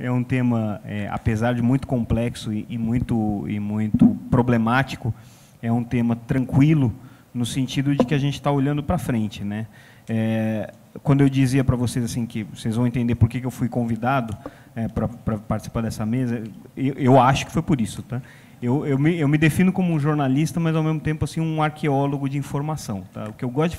é um tema, é, apesar de muito complexo e, e, muito, e muito problemático, é um tema tranquilo no sentido de que a gente está olhando para frente, né? É, quando eu dizia para vocês assim que vocês vão entender por que, eu fui convidado é, para participar dessa mesa, eu, eu, acho que foi por isso, tá? Eu, eu, me, eu me defino como um jornalista, mas ao mesmo tempo assim um arqueólogo de informação. Tá? O que eu gosto de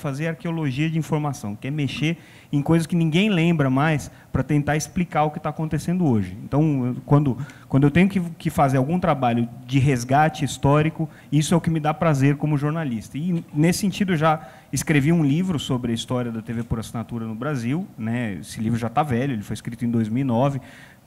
fazer é arqueologia de informação, que é mexer em coisas que ninguém lembra mais para tentar explicar o que está acontecendo hoje. Então, quando, quando eu tenho que, que fazer algum trabalho de resgate histórico, isso é o que me dá prazer como jornalista. E, nesse sentido, eu já escrevi um livro sobre a história da TV por assinatura no Brasil. Né? Esse livro já está velho, ele foi escrito em 2009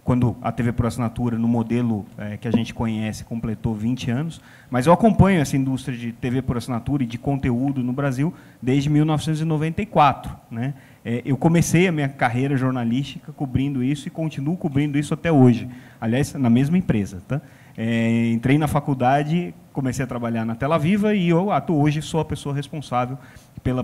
quando a TV por assinatura, no modelo é, que a gente conhece, completou 20 anos. Mas eu acompanho essa indústria de TV por assinatura e de conteúdo no Brasil desde 1994. Né? É, eu comecei a minha carreira jornalística cobrindo isso e continuo cobrindo isso até hoje. Aliás, na mesma empresa. Tá? É, entrei na faculdade, comecei a trabalhar na Tela Viva e eu, hoje, sou a pessoa responsável pela,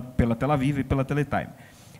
pela Tela Viva e pela Teletime.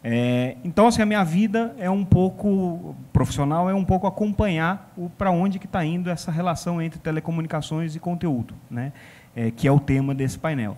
É, então, assim, a minha vida é um pouco profissional, é um pouco acompanhar para onde que está indo essa relação entre telecomunicações e conteúdo, né? É, que é o tema desse painel.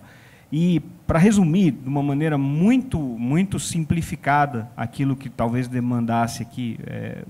E para resumir de uma maneira muito muito simplificada aquilo que talvez demandasse aqui é,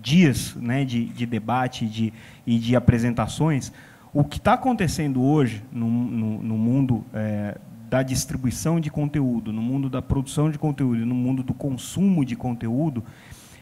dias, né, de, de debate de, e de apresentações, o que está acontecendo hoje no, no, no mundo é, da distribuição de conteúdo, no mundo da produção de conteúdo, no mundo do consumo de conteúdo,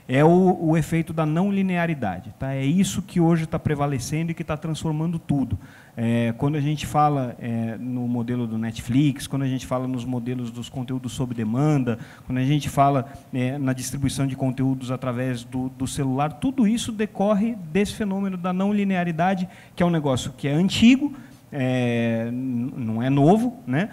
é o, o efeito da não linearidade. Tá? É isso que hoje está prevalecendo e que está transformando tudo. É, quando a gente fala é, no modelo do Netflix, quando a gente fala nos modelos dos conteúdos sob demanda, quando a gente fala é, na distribuição de conteúdos através do, do, celular, tudo isso decorre desse fenômeno da não linearidade, que é um negócio que é antigo, é, não é novo, né?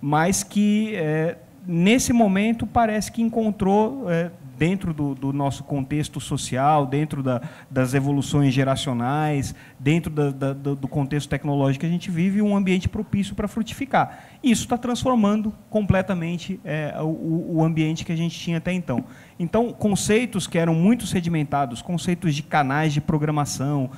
Mas que, é, nesse momento, parece que encontrou, é, dentro do, do, nosso contexto social, dentro da, das evoluções geracionais, dentro da, da, do contexto tecnológico que a gente vive, um ambiente propício para frutificar. Isso está transformando completamente é, o, o ambiente que a gente tinha até então. Então, conceitos que eram muito sedimentados, conceitos de canais de programação,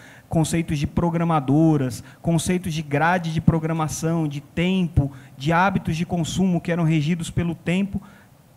conceitos de programadoras, conceitos de grade de programação, de tempo, de hábitos de consumo que eram regidos pelo tempo,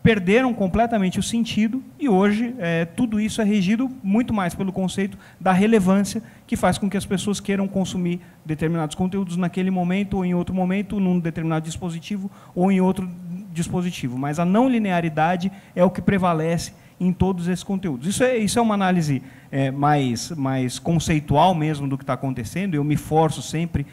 perderam completamente o sentido e hoje é, tudo isso é regido muito mais pelo conceito da relevância, que faz com que as pessoas queiram consumir determinados conteúdos naquele momento ou em outro momento, num determinado dispositivo ou em outro dispositivo. Mas a não linearidade é o que prevalece em todos esses conteúdos. Isso é, isso é uma análise é, mais, mais conceitual mesmo do que está acontecendo. Eu me forço sempre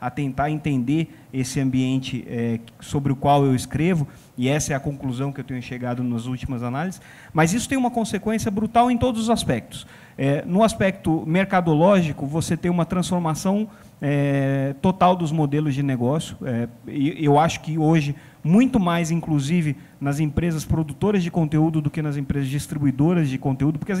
a tentar entender esse ambiente é, sobre o qual eu escrevo, e essa é a conclusão que eu tenho chegado nas últimas análises. Mas isso tem uma consequência brutal em todos os aspectos. É, no aspecto mercadológico, você tem uma transformação é, total dos modelos de negócio. É, eu acho que hoje, muito mais, inclusive, nas empresas produtoras de conteúdo do que nas empresas distribuidoras de conteúdo, porque as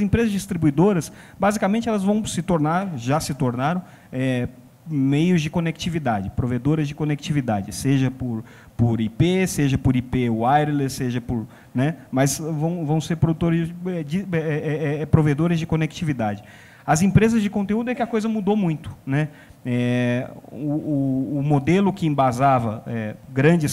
empresas distribuidoras, basicamente, elas vão se tornar, já se tornaram, é, meios de conectividade, provedoras de conectividade, seja por, por IP, seja por IP wireless, seja por. Né, mas vão, vão ser produtores é, de, é, é, provedores de conectividade. As empresas de conteúdo é que a coisa mudou muito. Né? É, o, o, o, modelo que embasava grandes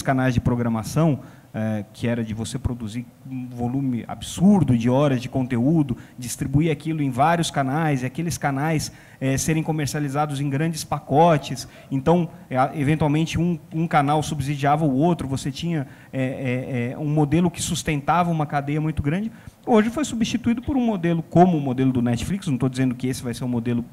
canais de programação, é, que era de você produzir um volume absurdo de horas de conteúdo, distribuir aquilo em vários canais, e aqueles canais é, serem comercializados em grandes pacotes. Então, é, eventualmente, um, um, canal subsidiava o outro, você tinha é, um modelo que sustentava uma cadeia muito grande hoje foi substituído por um modelo como o modelo do Netflix, não estou dizendo que esse vai ser o modelo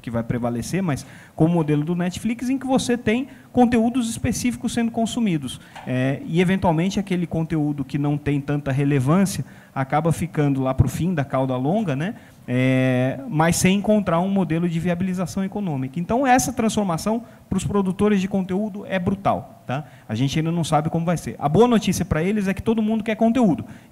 que vai prevalecer, mas como o modelo do Netflix, em que você tem conteúdos específicos sendo consumidos. É, e, eventualmente, aquele conteúdo que não tem tanta relevância acaba ficando lá para o fim da cauda longa, né? é, mas sem encontrar um modelo de viabilização econômica. Então, essa transformação para os produtores de conteúdo é brutal. Tá? A gente ainda não sabe como vai ser. A boa notícia para eles é que todo mundo quer conteúdo,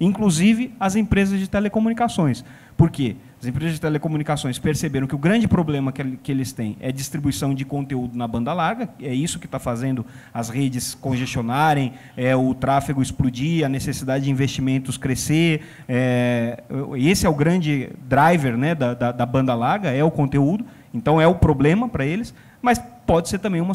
inclusive as empresas de telecomunicações. Por quê? As empresas de telecomunicações perceberam que o grande problema que, eles têm é distribuição de conteúdo na banda larga, é isso que está fazendo as redes congestionarem, é o tráfego explodir, a necessidade de investimentos crescer. É, esse é o grande driver né, da, da, da banda larga, é o conteúdo, então é o problema para eles mas pode ser também uma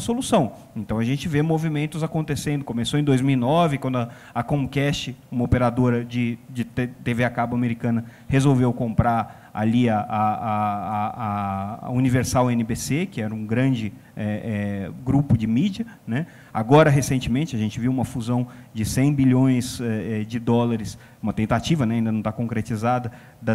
solução. Então a gente vê movimentos acontecendo. Começou em 2009, quando a, Comcast, uma operadora de, de TV a cabo americana, resolveu comprar ali a, a, a, Universal NBC, que era um grande é, é, grupo de mídia. Né? Agora, recentemente, a gente viu uma fusão de 100 bilhões é, é, de dólares, uma tentativa, né, ainda não está concretizada, da,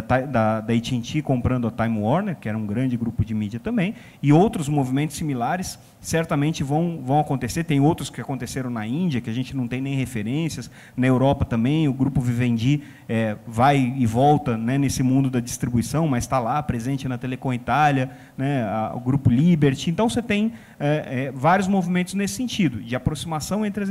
da, da AT&T comprando a Time Warner, que era um grande grupo de mídia também, e outros movimentos similares certamente vão, vão acontecer. Tem outros que aconteceram na Índia, que a gente não tem nem referências, na Europa também, o grupo Vivendi é, vai e volta né, nesse mundo da distribuição, mas está lá, presente na Telecom Itália, né, a, o grupo Liberty. Então, você tem é, é, vários movimentos nesse sentido, de aproximação entre as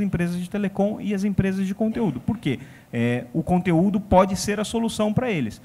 empresas de telecom e as empresas de conteúdo. Por quê? É, o conteúdo pode ser a solução para eles.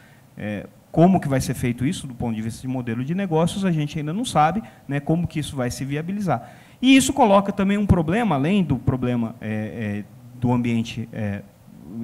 Como que vai ser feito isso do ponto de vista de modelo de negócios, a gente ainda não sabe né, como que isso vai se viabilizar. E isso coloca também um problema, além do problema é, é, do ambiente é,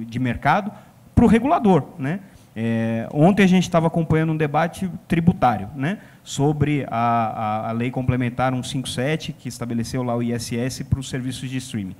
de mercado, para o regulador. Né? É, ontem a gente estava acompanhando um debate tributário né, sobre a, a, a, Lei Complementar 157, que estabeleceu lá o ISS para os serviços de streaming.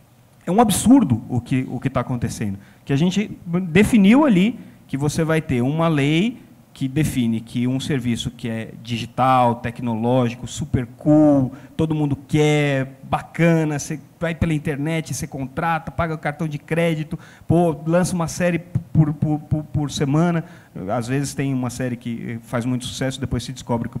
É um absurdo o que o está acontecendo. Que a gente definiu ali que você vai ter uma lei que define que um serviço que é digital, tecnológico, super cool, todo mundo quer, bacana, você vai pela internet, você contrata, paga o cartão de crédito, pô, lança uma série por, por, por, por, semana. Às vezes tem uma série que faz muito sucesso, depois se descobre que o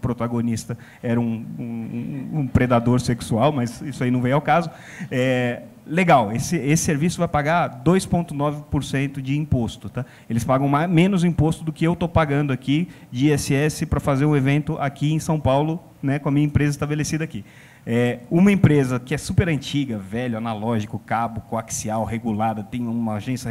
protagonista era um, um, um predador sexual, mas isso aí não vem ao caso. É, legal, esse, esse serviço vai pagar 2,9% de imposto. Tá? Eles pagam mais, menos imposto do que eu estou pagando aqui de ISS para fazer um evento aqui em São Paulo, né, com a minha empresa estabelecida aqui. É, uma empresa que é super antiga, velho, analógico, cabo, coaxial, regulada, tem uma agência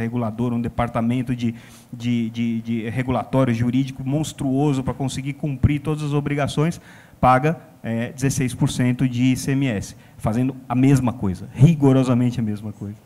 reguladora, um departamento de, de, de, de regulatório jurídico monstruoso para conseguir cumprir todas as obrigações, paga é, 16% de ICMS, fazendo a mesma coisa, rigorosamente a mesma coisa.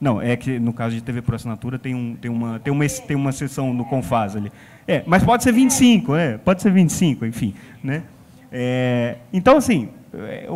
Não, é que no caso de TV por assinatura tem, um, tem, uma, tem, uma, tem uma sessão no Confaz ali. É, mas pode ser 25, é, pode ser 25, enfim. Né? É, então, assim, é,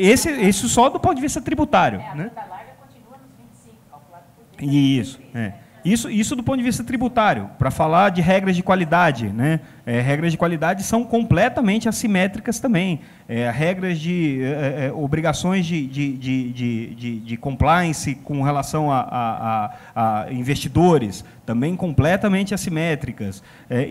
esse, isso só do ponto de vista tributário. É, a né? larga continua nos 25, calculado por Isso, é. Isso, isso do ponto de vista tributário, para falar de regras de qualidade. Né? É, regras de qualidade são completamente assimétricas também. É, regras de é, é obrigações de, de, de, de, de compliance com relação a, a, a, a investidores, também completamente assimétricas. É,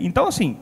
então, assim,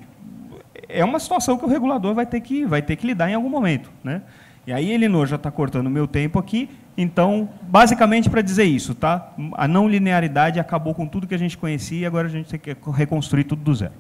é uma situação que o regulador vai ter que, vai ter que lidar em algum momento. Né? E aí, Elinor já está cortando o meu tempo aqui. Então, basicamente para dizer isso, tá? A não linearidade acabou com tudo que a gente conhecia e agora a gente tem que reconstruir tudo do zero.